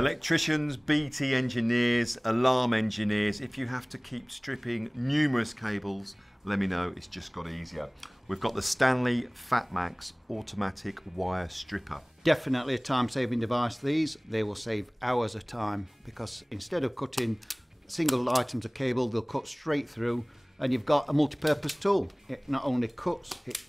Electricians, BT engineers, alarm engineers, if you have to keep stripping numerous cables, let me know, it's just got easier. We've got the Stanley FatMax automatic wire stripper. Definitely a time saving device these, they will save hours of time because instead of cutting single items of cable, they'll cut straight through and you've got a multi-purpose tool. It not only cuts, it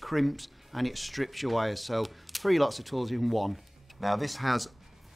crimps and it strips your wires. So three lots of tools in one. Now this has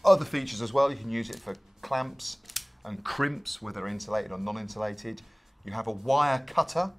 other features as well. You can use it for clamps and crimps, whether insulated or non-insulated. You have a wire cutter,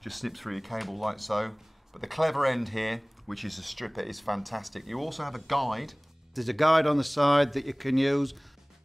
just snips through your cable like so. But the clever end here, which is a stripper, is fantastic. You also have a guide. There's a guide on the side that you can use.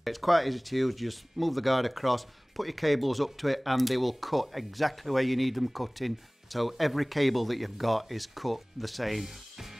It's quite easy to use. Just move the guide across, put your cables up to it, and they will cut exactly where you need them cutting. So every cable that you've got is cut the same.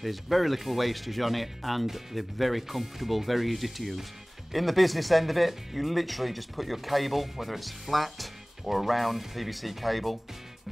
There's very little wastage on it and they're very comfortable, very easy to use. In the business end of it, you literally just put your cable, whether it's flat or a round PVC cable,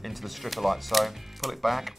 into the stripper like so, pull it back,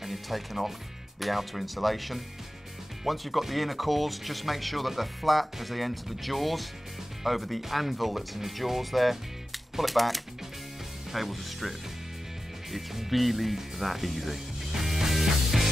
and you've taken off the outer insulation. Once you've got the inner cores, just make sure that they're flat as they enter the jaws over the anvil that's in the jaws there. Pull it back, cables are stripped. It's really that easy.